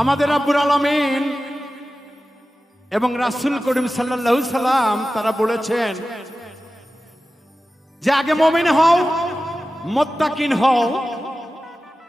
আমাদের আব্বুর আলমিন এবং রাসুল করিম সাল্লাহ সাল্লাম তারা বলেছেন যে আগে মমিন হও, মোত্তাকিন হও,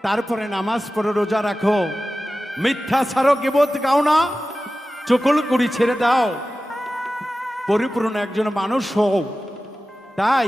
তারপরে নামাজ পড়ে, রোজা রাখো। মিথ্যা ছাড়ো, গেবত গাও না, চকল কুড়ি ছেড়ে দাও। পরিপূর্ণ একজন মানুষ হও। তাই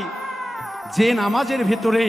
যে নামাজের ভিতরে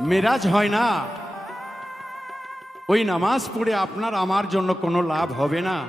মেরাজ হয় না ওই নামাজ পড়ে আপনার আমার জন্য কোনো লাভ হবে না।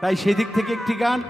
তাই সেদিক থেকে একটি গান।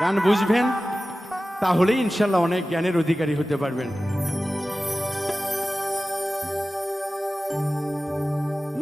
গান বুঝবেন? তাহলেই ইনশাল্লাহ অনেক জ্ঞানের অধিকারী হতে পারবেন।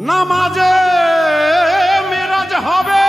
নামাজে মেরাজ হবে।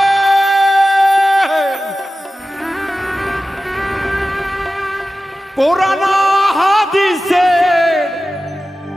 কোরআন হাদিসে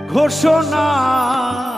ঘোষণা।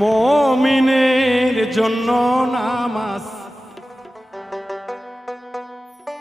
মমিনের জন্য নামাজ।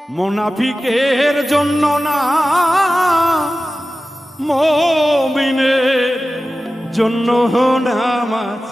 মোনাফিকের জন্য না মমিনের জন্য নামাজ।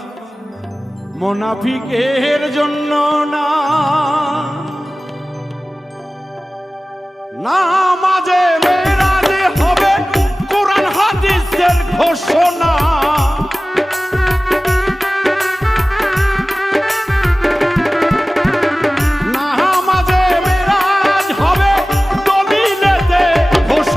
মোনাফিকের জন্য না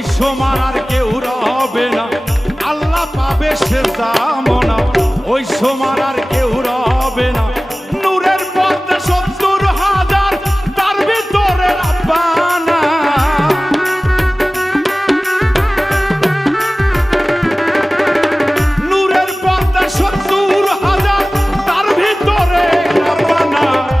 ওই সমান কেউ রবে না। আল্লাহ পাবে শেষ দামনা ওই সমান আর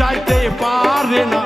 যাইতে পারে না।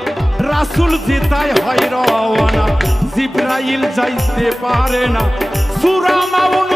রাসুল জিতাই হয় রওয়ানা জিব্রাইল যাইতে পারে না। সূরা মাউন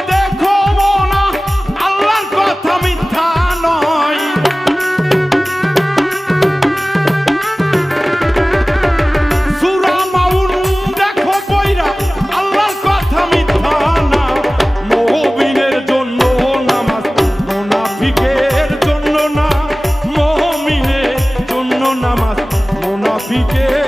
মুনাফিকের